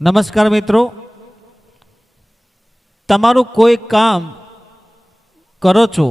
નમસ્કાર મિત્રો. તમારું કોઈ કામ કરો છો,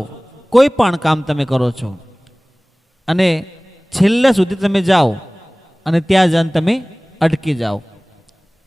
કોઈ પણ કામ તમે કરો છો, અને છેલ્લે સુધી તમે જાઓ અને ત્યાં જઈને તમે અટકી જાઓ.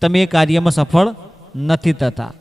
તમે એ કાર્યમાં સફળ નથી થતા.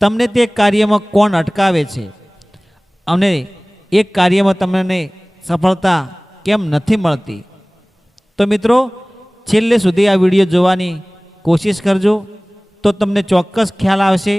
તમને તે કાર્યમાં કોણ અટકાવે છે? અને એ કાર્યમાં તમને સફળતા કેમ નથી મળતી? તો મિત્રો, છેલ્લે સુધી આ વીડિયો જોવાની કોશિશ કરજો તો તમને ચોક્કસ ખ્યાલ આવશે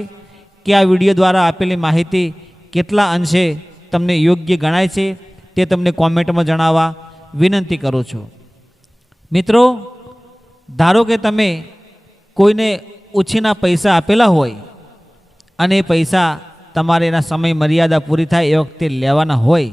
કે આ વીડિયો દ્વારા આપેલી માહિતી કેટલા અંશે તમને યોગ્ય ગણાય છે તે તમને કોમેન્ટમાં જણાવવા વિનંતી કરું છું. મિત્રો, ધારો કે તમે કોઈને ઓછીના પૈસા આપેલા હોય અને પૈસા તમારે એના સમય મર્યાદા પૂરી થાય એ વખતે લેવાના હોય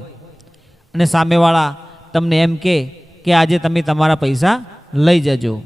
અને સામેવાળા તમને એમ કે આજે તમે તમારા પૈસા લઈ જજો.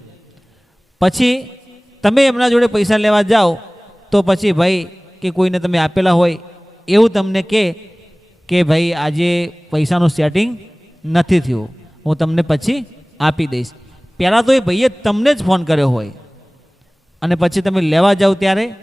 પછી તમે એમના જોડે પૈસા લેવા જાઓ, તો પછી ભાઈ કે કોઈને તમે આપેલા હોય, એવું તમને કહે કે ભાઈ આજે પૈસાનું સેટિંગ નથી થયું. હું તમને પછી આપી દઈશ. પહેલાં તો એ ભાઈએ તમને જ ફોન કર્યો હોય. અને પછી તમે લેવા જાઓ ત્યારે,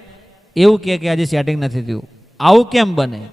એવું કહે કે આજે સેટિંગ નથી થયું. આવું કેમ બને?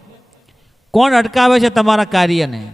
કોણ અટકાવે છે તમારા કાર્યને?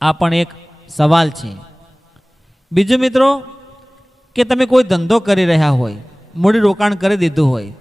આ પણ એક સવાલ છે. બીજું મિત્રો કે તમે કોઈ ધંધો કરી રહ્યા હોય, મૂડી રોકાણ કરી દીધું હોય,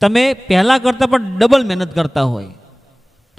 તમે પહેલાં કરતાં પણ ડબલ મહેનત કરતા હોય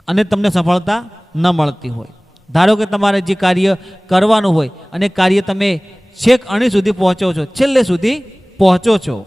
અને તમને સફળતા ન મળતી હોય. ધારો કે તમારે જે કાર્ય કરવાનું હોય અને કાર્ય તમે છેક અણી સુધી પહોંચો છો, છેલ્લે સુધી પહોંચો છો,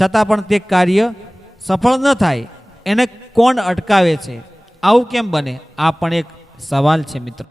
છતાં પણ તે કાર્ય સફળ ન થાય, એને કોણ અટકાવે છે? આવું કેમ બને? આ પણ એક સવાલ છે મિત્રો.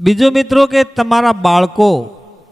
બીજો મિત્રો કે તમારા બાળકો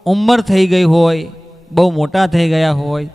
ઉંમર થઈ ગઈ હોય બહુ મોટા થઈ ગયા હોય,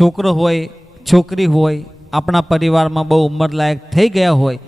છોકરો હોય, છોકરી હોય, આપણા પરિવારમાં બહુ ઉંમરલાયક થઈ ગયા હોય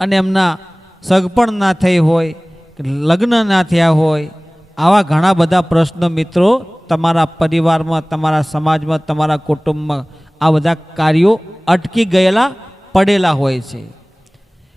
અને એમના સગપણ ના થઈ હોય, લગ્ન ના થયા હોય, આવા ઘણા બધા પ્રશ્નો મિત્રો તમારા પરિવારમાં, તમારા સમાજમાં, તમારા કુટુંબમાં આ બધા કાર્યો અટકી ગયેલા, પડેલા હોય છે.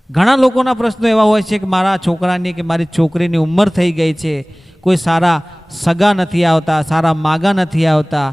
ઘણા લોકોના પ્રશ્નો એવા હોય છે કે મારા છોકરાની કે મારી છોકરીની ઉંમર થઈ ગઈ છે. કોઈ સારા સગા નથી આવતા, સારા માગા નથી આવતા.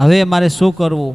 હવે મારે શું કરવું?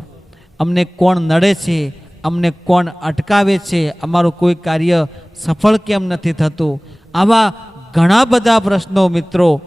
અમને કોણ નડે છે? અમને કોણ અટકાવે છે? અમારું કોઈ કાર્ય સફળ કેમ નથી થતું? આવા ઘણા બધા પ્રશ્નો મિત્રો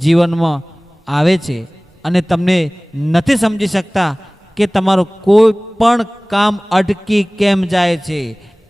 જીવનમાં આવે છે અને તમને નથી સમજી શકતા કે તમારું કોઈ પણ કામ અટકી કેમ જાય છે?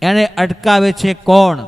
એને અટકાવે છે કોણ?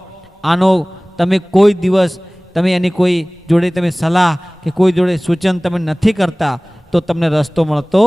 આનો તમે કોઈ દિવસ તમે એની કોઈ જોડે તમે સલાહ કે કોઈ જોડે સૂચન તમે નથી કરતા, તો તમને રસ્તો મળતો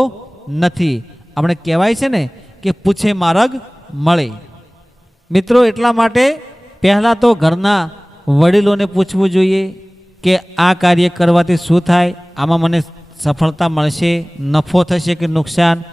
નથી. આપણે કહેવાય છે ને કે પૂછે માર્ગ મળે. મિત્રો, એટલા માટે પહેલાં તો ઘરના વડીલોને પૂછવું જોઈએ કે આ કાર્ય કરવાથી શું થાય, આમાં મને સફળતા મળશે, નફો થશે કે નુકસાન,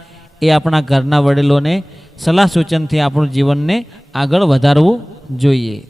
એ આપણા ઘરના વડીલોને સલાહ સૂચનથી આપણું જીવનને આગળ વધારવું જોઈએ.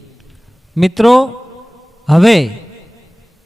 મિત્રો હવે,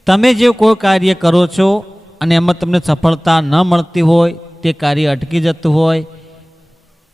તમે જે કોઈ કાર્ય કરો છો અને એમાં તમને સફળતા ન મળતી હોય, તે કાર્ય અટકી જતું હોય,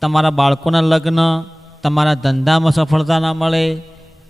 તમારા બાળકોના લગ્ન, તમારા ધંધામાં સફળતા ના મળે,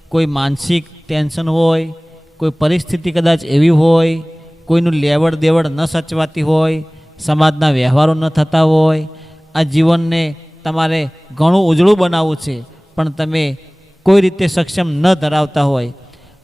કોઈ માનસિક ટેન્શન હોય, કોઈ પરિસ્થિતિ કદાચ એવી હોય, કોઈનું લેવડ દેવડ ન સચવાતી હોય, સમાજના વ્યવહારો ન થતા હોય, આ જીવનને તમારે ઘણું ઉજળું બનાવવું છે, પણ તમે કોઈ રીતે સક્ષમ ન ધરાવતા હોય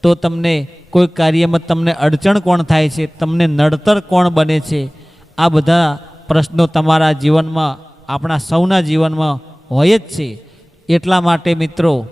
તો તમને કોઈ કાર્યમાં તમને અડચણ કોણ થાય છે, તમને નડતર કોણ બને છે, આ બધા પ્રશ્નો તમારા જીવનમાં, આપણા સૌના જીવનમાં હોય જ છે. એટલા માટે મિત્રો,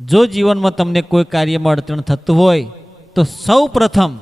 જો જીવનમાં તમને કોઈ કાર્યમાં અડચણ થતું હોય, તો સૌ પ્રથમ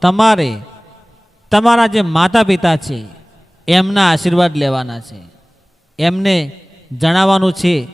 તમારે તમારા જે માતા પિતા છે, એમના આશીર્વાદ લેવાના છે. એમને જણાવવાનું છે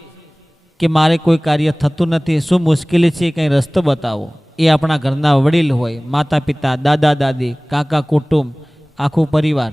કે મારે કોઈ કાર્ય થતું નથી, શું મુશ્કેલી છે, કંઈ રસ્તો બતાવો. એ આપણા ઘરના વડીલ હોય માતા પિતા દાદા, દાદી, કાકા, કુટુંબ, આખું પરિવાર,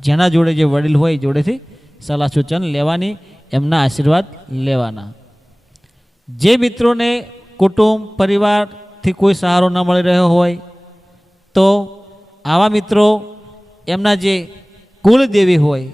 જેના જોડે જે વડીલ હોય જોડેથી સલાહ સૂચન લેવાની, એમના આશીર્વાદ લેવાના. જે મિત્રોને કુટુંબ, પરિવારથી કોઈ સહારો ન મળી રહ્યો હોય, તો આવા મિત્રો એમના જે કુળદેવી હોય,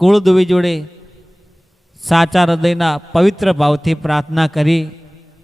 કુળદેવી જોડે સાચા હૃદયના પવિત્ર ભાવથી પ્રાર્થના કરી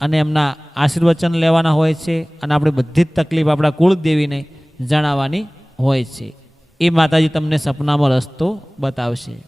અને એમના આશીર્વચન લેવાના હોય છે અને આપણે બધી જ તકલીફ આપણા કુળદેવીને જણાવવાની હોય છે. એ માતાજી તમને સપનામાં રસ્તો બતાવશે.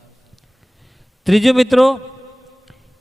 ત્રીજો મિત્રો,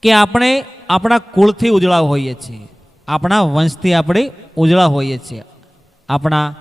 કે આપણે આપણા કુળથી ઉજળા હોઈએ છીએ. આપણા વંશથી આપણે ઉજળા હોઈએ છીએ. આપણા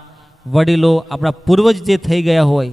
વડીલો, આપણા પૂર્વજ જે થઈ ગયા હોય,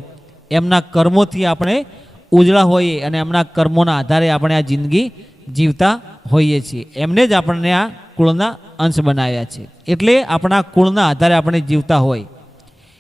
એમના કર્મોથી આપણે ઉજળા હોઈએ અને એમના કર્મોના આધારે આપણે આ જિંદગી જીવતા હોઈએ છીએ. એમને જ આપણને આ કુળના અંશ બનાવ્યા છે. એટલે આપણા કુળના આધારે આપણે જીવતા હોય.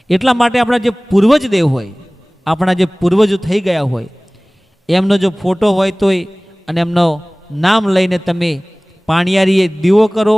એટલા માટે આપણા જે પૂર્વજ દેવ હોય, આપણા જે પૂર્વજો થઈ ગયા હોય, એમનો જો ફોટો હોય તોય અને એમનો નામ લઈને તમે પાણીયારીએ દીવો કરો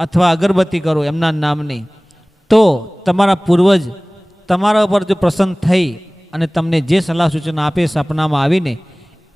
અથવા અગરબત્તી કરો, એમના નામની તો તમારા પૂર્વજ તમારા ઉપર જો પ્રસન્ન થઈ અને તમને જે સલાહ સૂચના આપે સપનામાં આવીને,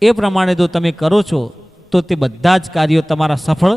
એ પ્રમાણે જો તમે કરો છો, તો તે બધા જ કાર્યો તમારા સફળ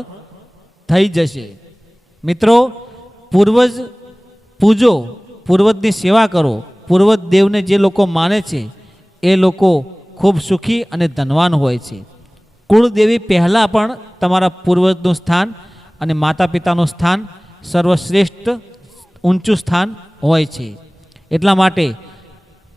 થઈ જશે. મિત્રો, પૂર્વજ પૂજો, પૂર્વજની સેવા કરો. પૂર્વજ દેવને જે લોકો માને છે, એ લોકો ખૂબ સુખી અને ધનવાન હોય છે. કુળદેવી પહેલાં પણ તમારા પૂર્વજનું સ્થાન અને માતા પિતાનું સ્થાન સર્વશ્રેષ્ઠ ઊંચું સ્થાન હોય છે. એટલા માટે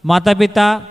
માતા પિતા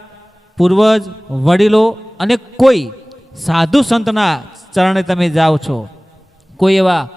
પૂર્વજ, વડીલો અને કોઈ સાધુ સંતના ચરણે તમે જાઓ છો. કોઈ એવા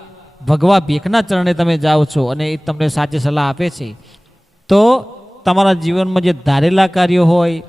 ભગવા ભીખના ચરણે તમે જાઓ છો અને એ તમને સાચી સલાહ આપે છે, તો તમારા જીવનમાં જે ધારેલા કાર્યો હોય,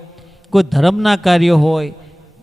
કોઈ ધર્મના કાર્યો હોય,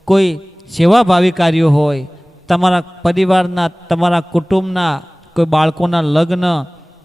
કોઈ સેવાભાવી કાર્યો હોય, તમારા પરિવારના, તમારા કુટુંબના, કોઈ બાળકોના લગ્ન,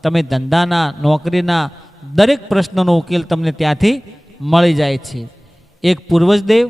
તમે ધંધાના, નોકરીના, દરેક પ્રશ્નનો ઉકેલ તમને ત્યાંથી મળી જાય છે. એક પૂર્વજદેવ,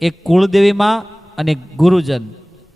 એક કુળદેવીમાં અને ગુરુજન.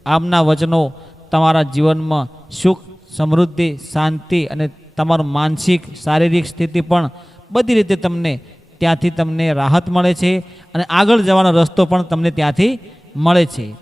આમના વચનો તમારા જીવનમાં સુખ, સમૃદ્ધિ, શાંતિ અને તમારું માનસિક, શારીરિક સ્થિતિ પણ બધી રીતે તમને ત્યાંથી તમને રાહત મળે છે અને આગળ જવાનો રસ્તો પણ તમને ત્યાંથી મળે છે.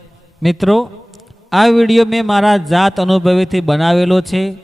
મિત્રો, આ વીડિયો મેં મારા જાત અનુભવીથી બનાવેલો છે.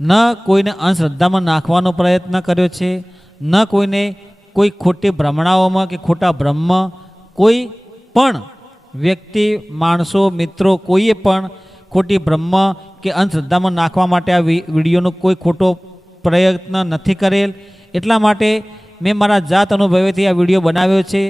ન કોઈને અંધશ્રદ્ધામાં નાખવાનો પ્રયત્ન કર્યો છે. ન કોઈને કોઈ ખોટી ભ્રમણાઓમાં કે ખોટા બ્રહ્મ કોઈ પણ વ્યક્તિ, માણસો, મિત્રો, કોઈએ પણ ખોટી બ્રહ્મ કે અંધશ્રદ્ધામાં નાખવા માટે આ વિડીયોનો કોઈ ખોટો પ્રયત્ન નથી કરેલ. એટલા માટે મેં મારા જાત અનુભવેથી આ વીડિયો બનાવ્યો છે.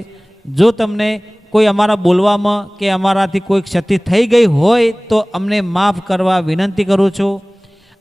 જો તમને કોઈ અમારા બોલવામાં કે અમારાથી કોઈ ક્ષતિ થઈ ગઈ હોય તો અમને માફ કરવા વિનંતી કરું છું.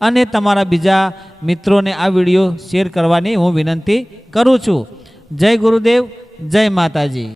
અને તમારા બીજા મિત્રોને આ વીડિયો શેર કરવાની હું વિનંતી કરું છું. જય ગુરુદેવ, જય માતાજી.